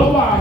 ระหว่าง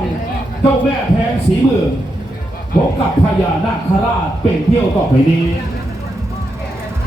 เจ้าแม่แพงสีเมืองพบกับพญานาคราชเป็นเที่ยวต่อไปนี้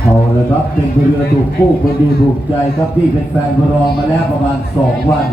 เอาลยครับเป็นเรือถูกคู่คนดูถูกใจครับที่เป็นแฟนรอมาแล้วประมาณสองวัน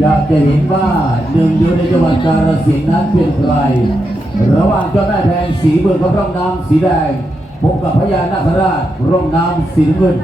อยากจะเห็นว่าหนึ่งเดียวในจังหวัดกาฬสินธุ์นั้นเป็นใครระหว่างเจ้าแม่แพงสีเมืองกับร่องน้ำสีแดงพบกับพญานาคราชร่องน้ำสีน้ำเงิน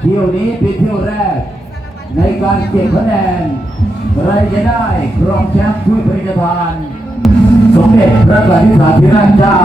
เที่ยวนี้เป็นเที่ยวแรก ในการเก็บคะแนนใครจะได้ครองแชมป์ถ้วยพระราชทานสมเด็จพระกนิษฐาธิราชเจ้า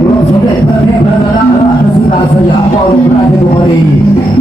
กรมสมเด็จพระเทพรัตนราชสุดาสยามบรมราชกุมารี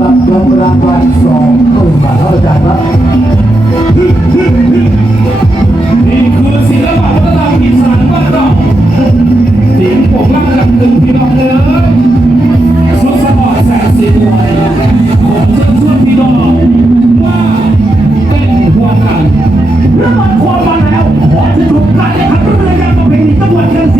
กับกำลังวันสองตุ้มบาทครับอาจารย์ครับ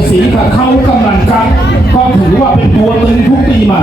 ทวัชชัยศรีกับเขากำนันกันก็ถือว่าเป็นตัวตึงทุกปีมา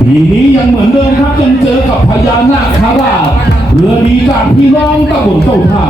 ปีนี้ยังเหมือนเดิมครับยังเจอกับพญานาคาราชเรือดีจากพี่น้องตะบนเจ้าท่า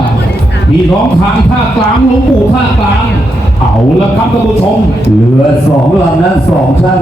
พี่น้องทางภาคกลางหลวงปู่ภาคกลางเอาละครับท่านผู้ชมเรือสองลำนั้นสองช่าง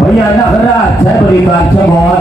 พญานาคราชใช้บริการเฉพาะ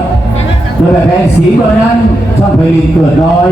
โดยแบบแผงสีเบอร์นั้นช่างไพลินเกิดน้อย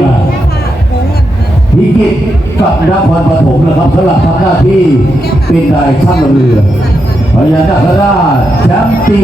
พิกิตกับนครปฐมนะครับสำหรับทำหน้าที่เป็นนายช่างเรือพญานาคราชแชมป์ปี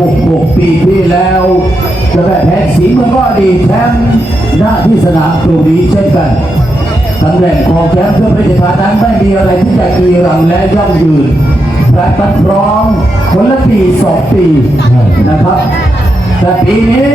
66 ปีที่แล้วโดยแบบแผงสีเมืองก็ดีแชมป์หน้าที่สนามตรงนี้เช่นกันตำแหน่งของแชมป์เพื่อพระราชนนั้นไม่มีอะไรที่จะกีรังและยั่งยืนและตัดพร้อมคนละปีสองปีนะครับแต่ปีนี้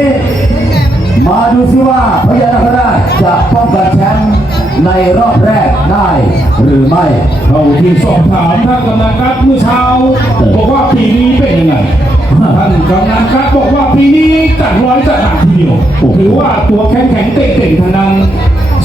มาดูซิว่าพญานาคราชจะป้องกันแชมป์ในรอบแรกได้หรือไม่เราที่สอบถามท่านกำนันกัดเมื่อเช้า บอกว่าปีนี้เป็นยังไงท่านกำนันกัดบอกว่าปีนี้จัดร้อยจัดหนักทีเดียวถือว่าตัวแข็งแข็งๆเต่งๆทางนั้น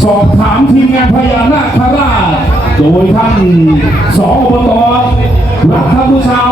สอบถามทีมงานพญานาคราชโดยท่านสอบตรักท่านเมื่อเช้า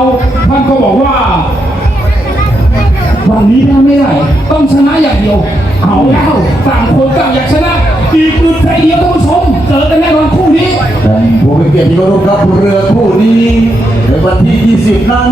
ท่านก็บอกว่า วันนี้ถ้ไม่ได้ต้องชนะอย่างเดียว เอาแล้วต่างคนต่างอยากชนะอีกหนึ่งใจเดียวท่านผู้ชมเจอกันแน่นอนคู่นี้ผมผู้เป็นเกียรติที่เคารพครับเรือคู่นี้ ในวันที่ 20 นั้น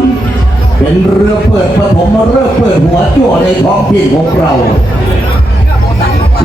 เป็นเรือเปิดปฐมฤกษ์เปิดหัวจั่วในท้องถิ่นของเรา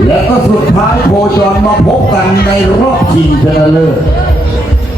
และก็สุดท้ายโคจรมาพบกันในรอบชิงชนะเลิศ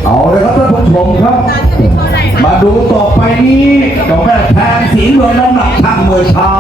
เอาเลยครับท่านผู้ชมครับ มาดูต่อไปนี้เจ้าแม่แทนสีเมืองน้ำหนักทั้งเมื่อเช้า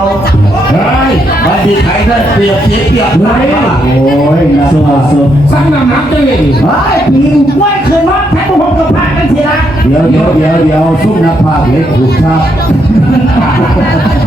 เฮ้ยมันดีใครได้เปรียบเสียเปรียบไหนโอ้ยนะครัสร้างน้ำหนักจังเลยไอ้ปีนกล้วยคืนมาแพ้พวกผมกับพากันสินะเดี๋ยวเดี๋ยวเดี๋ยวเดี๋ยวซุ่มนักภาคเล็กถูกครับ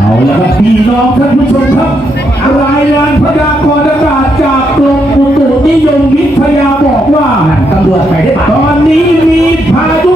เอาละครับพี่น้องท่านผู้ชมครับรายงานพยากรณ์อากาศจากกรมอุตุนิยมวิทยาบอกว่าตำรวจไปได้ปะตอนนี้มีพายุ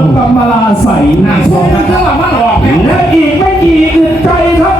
อำเภอกำมะลาใสนะช่วงนั้นถ้าเรามันออกและอีกไม่กี่อึดใจครับ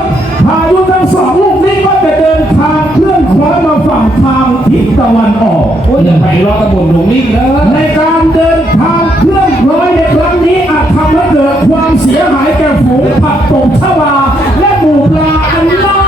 พายุทั้งสองลูกนี้ก็จะเดินทางเคลื่อนคล้อยมาฝั่งทางทิศตะวันออกโอ้ยอย่าไปรอตะบนหลวงนี่เลยในการเดินทางเคลื่อนคล้อยในครั้งนี้อาจทำให้เกิดความเสียหายแก่ฝูงผักตบชวาและหมู่ปลาอันน้อ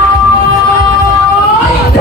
ยใจ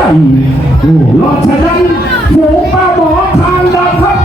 รอฉะนั้นฝูงปลาหมอทางดำครับ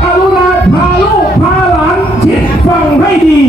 ดี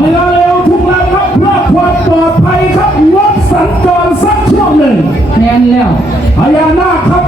เรือเร็วทุกลำครับเพื่อความปลอดภัยครับงดสัญจรสักช่วงหนึ่งแน่นแล้วพญานาคครับ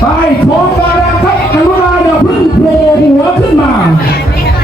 ใต้ท้องบาดาลครับกรุณาอย่าเพึ่งโผล่หัวขึ้นมา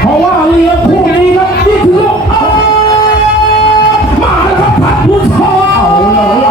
เพราะว่าเรือคู่นี้ครับนี่คือลูกเอ้ยมาแล้วครับท่านผู้ชม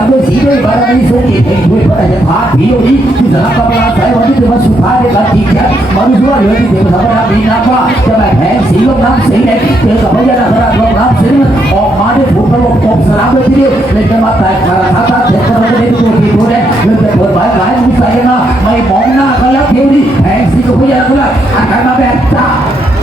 เอาด้วยสีด้วยบารมีสูกิจเองด้วยพระราชทานผีนี้ที่สนามกำลังสายวันที่เป็นวันสุดท้ายในการชิงแชมป์มาดูว่าเหลือที่เดียวธรรมดามีน้ำว่าจะแบ่งแผงสีลงน้ำสีแดงเจอกับพญานาคราชลงน้ำสีออกมาด้ถูกถล่มกบสนามเลยที่เดียวเล่นกันมาแตกกระทัดทัดเสร็จก็เลยได้ตัวผีตัวแดงเริ่มจะเปิดหมายหลายมุ้งใส่กันมาไม่มองหน้ากันแล้วเที่ยวนี้แผงสีกับพญานาคราชอาการมาแบบจ้า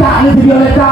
จ้าเลยทีเดียวเลยจ้า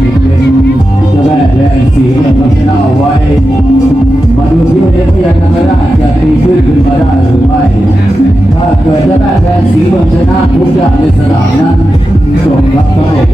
ที่แรกเป็นจ้าแม่แรงสีเมืองคำชนะเอาไว้ มาดูที่วันนี้พญานาคราชจะตีขึ้นขึ้นมาได้หรือไม่ ถ้าเกิดจ้าแม่แรงสีเมืองชนะทุกอย่างในสนามนั้นจบครับทั้งหมด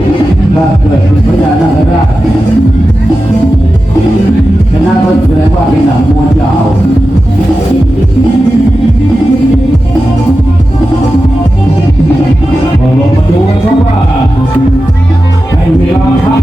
ถ้าเกิดเป็นพญานาคราชชนะก็แสดงว่าเป็นหนังมวยยาวลองมาดูกันครับว่าให้เวลาพัก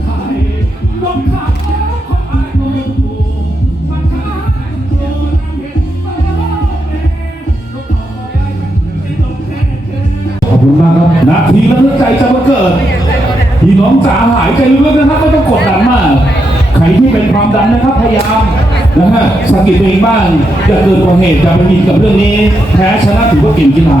สะกิดตัวเองบ้างอย่าเกินกว่าเหตุอย่าไปยินกับเรื่องนี้ แพ้ชนะถือว่าเก่งกีฬา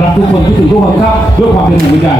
รักทุกคนคิดถึงทุกคนครับด้วยความเป็นห่วงใย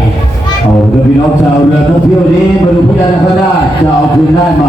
เอาเรือพี่น้องชาวเรือท่องเที่ยวนี้มาดูพญานาคราชจะเอาคืนได้ไหม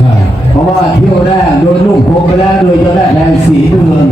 ใช่เพราะว่าเที่ยวแรกโดนลูกโคงไปแล้วโดยเจ้าแม่แดงสีเมือง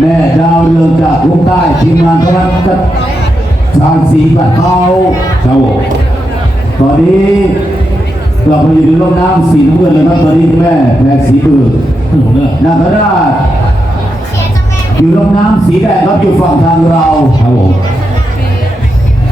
แม่ดาวเรืองจากลุงใต้ทีมงานพวัดกับทางสีบัดเขาครับผมตอนนี้เราไปอยู่ในร่มน้ำสีน้ำเงินเลยครับตอนนี้แม่แดงสีเมือง ถนนเนี่ยนาคราชอยู่ร่มน้ำสีแดงครับอยู่ฝั่งทางเราครับผม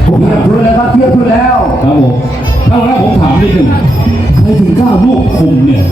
ผมเทียบทุนแล้วครับเทียบทุนแล้วครับผมถ้าวันแรกผมถามนิดหนึ่งใครถึงกล้าลูกคุมเนี่ย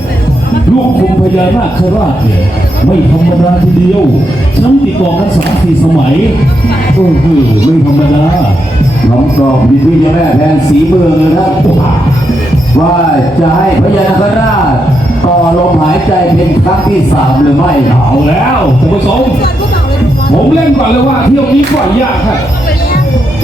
ลูกคุมพญานาคราชเนี่ยไม่ธรรมดาทีเดียวแชมป์ติดต่อกันสามสี่สมัยโอ้โหไม่ธรรมดาน้องกอบมีพี่เจ้าแม่แดงสีเมืองเลยครับว้าวว่าจะให้พญานาคราชต่ อลมหายใจเป็นครั้งที่สามหรือไม่เอาแล้วท่านผู้ชมผมเล่นก่อนเลยว่าเที่ยวนี้ก่อนยากครับ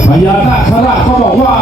พญานาคราชก็บอกว่า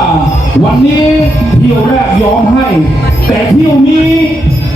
วันนี้เที่ยวแรกยอมให้ แต่เที่ยวนี้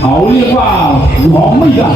เอาเรียกว่ายอมไม่ได้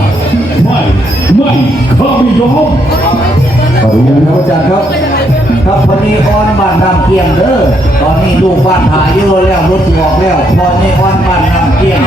ไม่ไม่ข้าไม่ยอมขออนุญาตท่านอาจารย์ครับครับพอดีออนบ้านน้ำเกียงเด้อตอนนี้ลูกบ้านหายเยอะแล้วรถถูกออกแล้วพอนี้ออนบ้านน้ำเกียง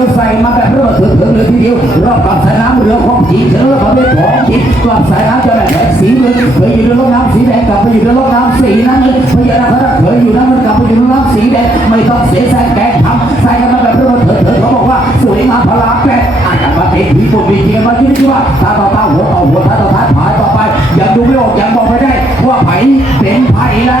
ถึงถึงเลยทีเดียวรอบกับสายน้ำเรือของจีเชื้อประเภทของจีกลับสายน้ำจะแบบแดงสีเมืองเคยอยู่ในร่องน้ำสีแดงกลับไปอยู่ในร่องน้ำสีน้ำเงินพญานาคราชเคยอยู่น้ำเงินกลับไปอยู่ในร่องน้ำสีแดงไม่ต้องเสียใจแกงทำใส่กันมาแบบเรือเถิดเถิดเขาบอกว่าสวยมาพลาแปดอาจารย์มาเตะผีปวดผีเกียร์มาที่นี่ว่าตาต่อตาหัวต่อหัวตาต่อตาผายต่อไปยังดูไม่ออกยังบอกไม่ได้ว่าไผ่เป็นไผ่แล้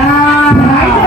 ว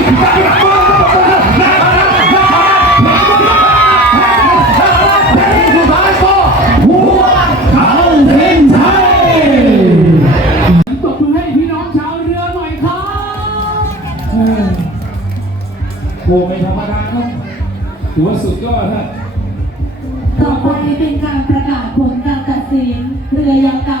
เรือ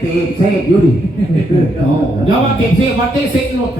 เฮ็ดเตะเทพอยู่ดิเดี๋ยวมาเก็บเสียวันเต้เซ็กรถไป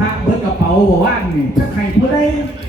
พระเบิดกระเป๋าบอกว่านี่ถ้าใครผู้ใด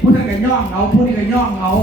ผู้ใดก็ย่องเอาผู้ใดก็ย่องเอา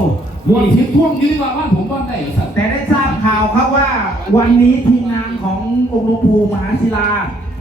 รวมทิพท่วงยืนว่าบ้านผมบ้านไหนสัตว์แต่ได้ทราบข่าวครับว่า วันนี้ทีมงานขององค์หลวงปู่มหาศิลา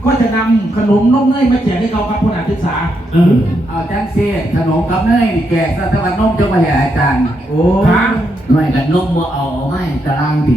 ก็จะนำขนมนมเนยมาแจกให้เราครับผู้นักศึกษา เออเอาจังเสียขนมกับเนยนี่แกะซะแต่ว่านมจะมาให้อาจารย์โอ้ฮะไม่กันนมบ่เอาเอาไม่ตารางดิ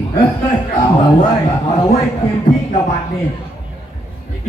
เอาละเว้ยเอาละเว้ยเกมพลิกระบาดนี่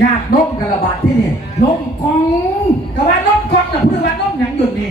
ญาตินมกระบาดที่นี่นมกองกระบาดนมก่อนกับเพื่อนว่านมหยังหยุดนี่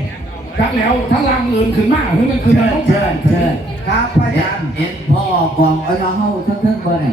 จักแล้วทั้งลางอื่นขึ้นมาเฮ้ยมันคือมันต้องเชิญเชิญครับพระอาจารย์เอ็นพ่อกองเอาน้องเฮาทั้งทั้งบ่ได้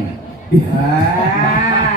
อ่า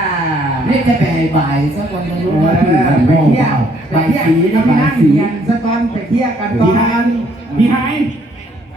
นี่จะไปให้บ่ายสักวันนึงรู้ว่าพี่ไปเที่ยวไปบ่ายเที่สีนะไปบ่ายนั่งสีสะกอนไปเที่ยวกันก่อพี่หายนพี่หาย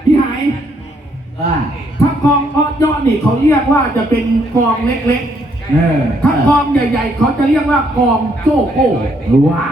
พี่หายถ้ากองออดยอดนี่เขาเรียกว่าจะเป็นกองเล็กเออๆถ้ากองใหญ่ ๆ เขาจะเรียกว่ากองโจโก้ว้า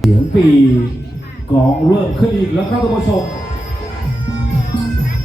เสียงปีกองเริ่มขึ้นอีกแล้วครับท่านผู้ชม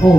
โอ้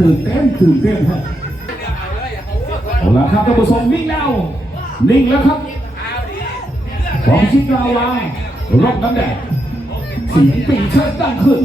ตื่นเต้นตื่นเต้นฮะ เอาละครับท่านผู้ชมนิ่งแล้ว นิ่งแล้วครับของชิดลาวาร่องน้ำแดงเสียงปีเชิดดังขึ้น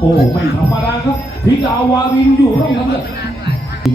โอ้ไม่ธรรมดาครับพิดาวาวินอยู่ร่องน้ำแดง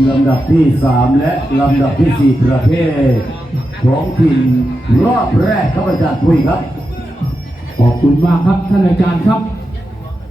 ลำดับที่สามและลำดับที่สี่ประเภท ของถิ่นรอบแรกครับอาจารย์พุยครับ ขอบคุณมากครับท่านอาจารย์ครับ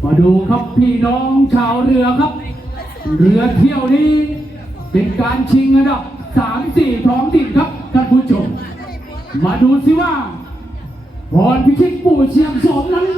มาดูครับพี่น้องชาวเรือครับ เรือเที่ยวนี้ เป็นการชิงอันดับสามสี่ท้องถิ่นครับท่านผู้ชม มาดูสิว่าพรพิชิตปู่เชียงสองนั้น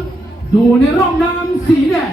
อยู่ในร่องน้ำสีแดง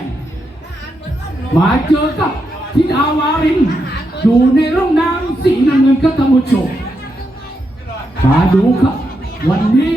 มาเจอกับทิดาวารินอยู่ในร่องน้ำสีน้ำเงินครับท่านผู้ชมมาดูครับ วันนี้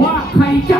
ว่าใครจะ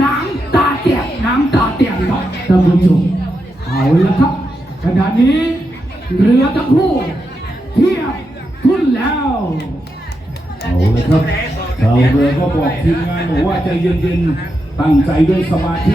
น้ำตาแตกน้ำตาแตกครับท่านผู้ชมเอาละครับขณะนี้เรือทั้งคู่ เทียบขึ้นแล้วเอาเลยครับชาวเรือก็บอกทีมงานบอกว่าใจเย็นๆตั้งใจด้วยสมาธิ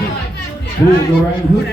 พูดแรงฮึด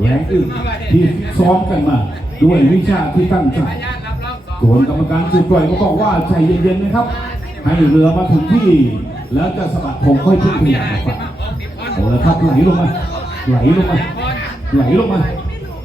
แรงอึดที่ซ้อมกันมาด้วยวิชาที่ตั้งใจส่วนกรรมการจุดปล่อยก็บอกว่าใจเย็นๆนะครับ ให้เรือมาถึงที่ แล้วจะสะบัดผมค่อยพึ่งพยายามอไปเอาละครับไหลลงมาไหลลงมาไหลลงมา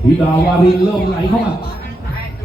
พิดาวารินเริ่มไหลเข้ามา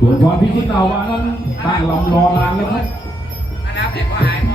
ส่วนพรพิชิตดาวานั้นตั้งลำรอนานแล้วครับ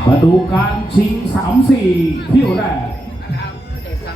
มาดูการชิงสามสี่เที่ยวแรก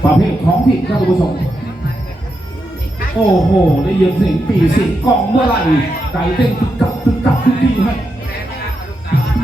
ประเภทท้องถิ่นครับท่านผู้ชมโอ้โห ได้ยินเสียงปีเสียงกลองเมื่อไหร่ใจเต้นตึกตับตึกตับทุกทีให้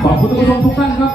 ขอบคุณท่านผู้ชมทุกท่านครับ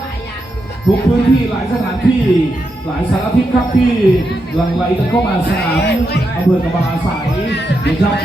ทุกพื้นที่หลายสถานที่หลายสารทิศครับที่หลั่งไหลกันเข้ามาสนามอำเภอกำมะลาสายนะครับ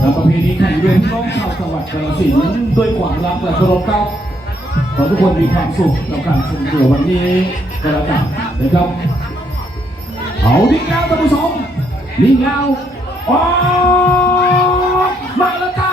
และประเพณีแข่งเรือพี่น้องชาวจังหวัดกาฬสินธุ์ด้วยความรักและเคารพครับขอทุกคนมีความสุขกับการชมเรือวันนี้ก็แล้วกันนะครับเอานิ่งแล้วท่านผู้ชมนิ่งแล้วออกมาแล้วจ้า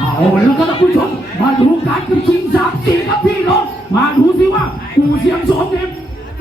เอาแล้วก็ท่านผู้ชมมาดูการกระชิงสามสีครับพี่น้องมาดูสิว่าปู่เสียงสมเนี่ย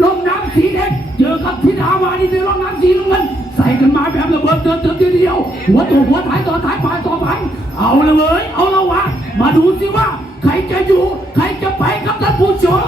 ลงน้ำสีแดงเจอกับทิดาวานี่ในลงน้ำสีน้ำเงิน ส่กันมาแบบระเบิดเติมเติมทีเดียว หัวตัวหัวท้ายต่อท้ายปลายต่อปลายเอาเลยเว้ยเอาละวะ มาดูสิว่า ใครจะอยู่ ใครจะไปครับท่านผู้ชม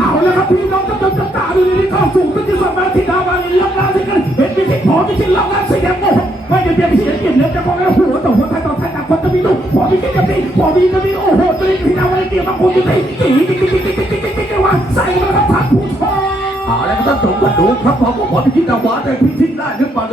เอาแล้วครับพี่น้องกำลังจะตาดูนี่เข้าสู่พิธีสมาที่ดาวาลีรับน้ำสิกันเห็นพิธีขอพิธีรับน้ำสีแดงโอ้โหไม่ได้เปลี่ยนเสียงเปลี่ยนเนื้อจะพอแล้วหัวต่อหัวท้ายต่อท้ายต่างคนจะมีลูกขอพิธีกับพี่ขอพิธีกับพี่โอ้โหตัวนี้พี่ดาวาลีเตรียมมาคุณอยู่ที่ตีตีตีตีตีตีตีตีว่าใส่มาครับท่านผู้ชมเอาแล้วก็ต้องมาดูครับผมก็ขอพิชิตวาแต่พิชิต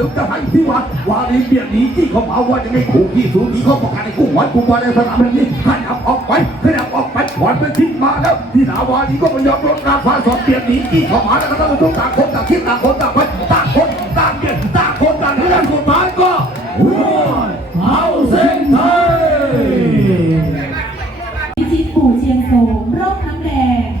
ด้หรือเปล่าหรือจะให้ที่วัดวารีเบียดหนีที่เขาเมาว่าจะไม่ขู่ที่สูงที่เขาประกาศในกู้วัดกู้วัดในสนามแห่งนี้ขยับออกไปขยับออกไปถอนไปทิ้งมาแล้วที่นาวารีก็มันยอมลดการฟาสอบเบียดหนีที่เขามาแล้วก็ต้องทุกต่างคนต่างคิดต่างคนต่างไป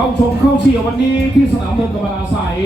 เข้าชมเข้าเชียร์วันนี้ที่สนามเมืองกำมะลาใสย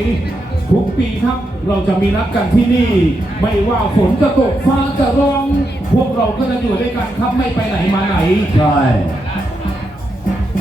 ทุกปีครับเราจะมีนัดกันที่นี่ ไม่ว่าฝนจะตกฟ้าจะร้อง พวกเราก็จะอยู่ด้วยกันครับไม่ไปไหนมาไหน ใช่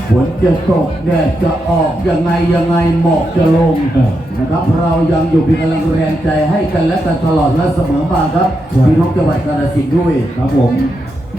ฝนจะตกแดดจะออกยังไงยังไงหมอกจะลงเออนะครับ เรายังอยู่เป็นกำลังแรงใจให้กันและกันตลอดและเสมอมาครับใช่พี่น้องจังหวัดกาฬสินธุ์ด้วย ครับผม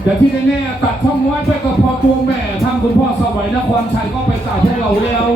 แต่ที่แน่ๆตัดช่องไว้ไปกับพอตัวแม่ท่านคุณพ่อสวัยนครชัยก็ไปกราบพวกเราแล้ว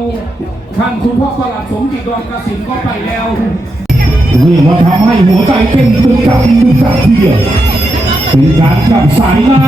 ท่านคุณพ่อประหลัดสมจิตดอนกสินก็ไปแล้วนี่มาทำให้หัวใจเต้นตึกตักตึกตักทีเดียวเป็นการกับสายน้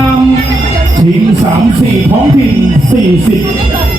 ำชิงสามสี่ท้องถิ่นสี่สิบ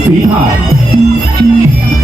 สีผ่าน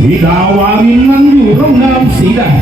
ที่ดาวารินนั้นอยู่ร่องน้ำสีแดง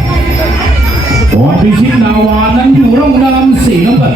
ก่อนพิชิตนาวานั้นอยู่ร่องน้ำสีน้ำเงิน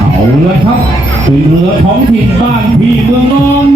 เอาลยครับ เป็นเรือท้องถิ่นบ้านพี่เมืองนอน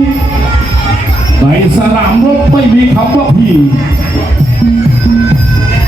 ในสนามรบไม่มีคำว่าพี่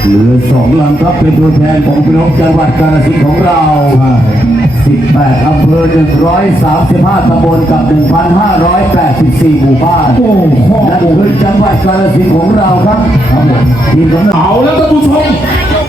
เรือสองลำครับเป็นตัวแทนของพี่น้องจังหวัดกาฬสินธุ์ของเรา 18 อำเภอ 135 ตำบลกับ 1,584 หมู่บ้านโอ้โหและคือจังหวัดกาฬสินธุ์ของเราครับครับผมทีมของเราเอาแล้วท่านผู้ชม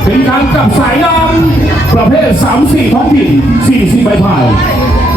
เป็นการกลับสายน้ำประเภท 3 4 ท้องถิ่น40ใบพาย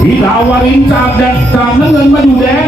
ที่ดาวารินจากแดงจากน้ำเงินมาอยู่แดง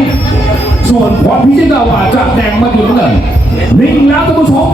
ส่วนพรพิชิตดาวาจากแดงมาอยู่น้ำเงินนิ่งแล้วท่านผู้ชม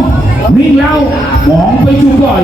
นิ่งแล้วมองไปจุดก่อย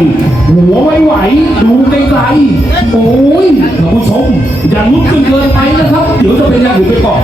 หัวไหวๆดูไกลๆโอ้ยท่านผู้ชมอย่าลุกขึ้นเกินไปนะครับ เดี๋ยวจะเป็นอย่างอื่นไปก่อน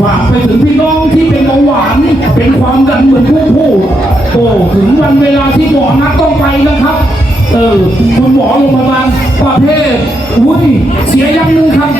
ฝากไปถึงพี่น้องที่เป็นเบาหวาน เป็นความดันเหมือนผู้พูดโอ้ถึงวันเวลาที่หมอนัดต้องไปนะครับ เออคุณหมอโรงพยาบาลประเภทอุ้ยเสียยังหนึงครับ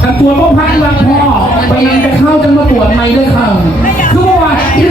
แต่ตัวพ่อพันละพอไปยังจะเข้าจะมาตรวจไม่ด้วยครับคือว่าอี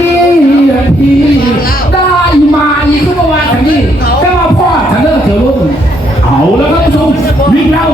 พี่ได้มาอีกคือว่าฉันนี่แต่ว่าพ่อฉันเลิกเถียวรุ่นเอาแล้วครับผู้ชมวิ่งแล้ว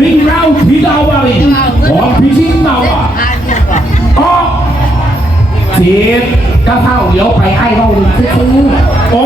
วิ่งแล้วที่ดาวบารินขอพิชิตดาวอะก็เสียก็เข้าเดี๋ยวไปไอ้เราหนึ่งซื้อโอ้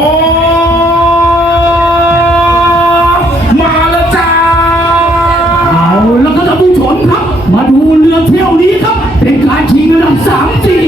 เที่ยวนี้ครับ เป็นการชิงระดับสามสี่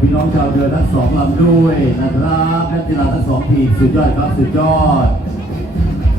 พี่น้องชาวเรือทั้งสองลำด้วยนะครับนักกีฬาทั้งสองทีมสุดยอดครับสุดยอด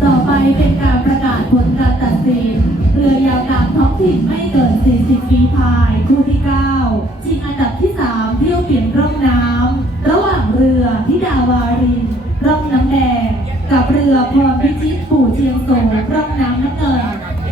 ต่อไปเป็นการประกาศผลการตัดสิน เรือยาวกลางท้องถิ่นไม่เกิน 40 ปีพายคู่ที่ 9 ชิงอันดับที่ 3 เที่ยวเปลี่ยนร่องน้ำ ระหว่างเรือทิดาวาริน ร่องน้ำแดง กับเรือพรพิชิตปู่เชียงโสร่องน้ำน้ำเงิน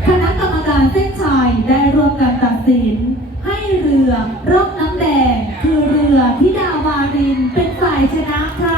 คณะกรรมการเส้นชัยได้ร่วมกันตัดสิน ให้เรือร่องน้ำแดง คือเรือทิดาวาริ นเป็นฝ่ายชนะค่ะ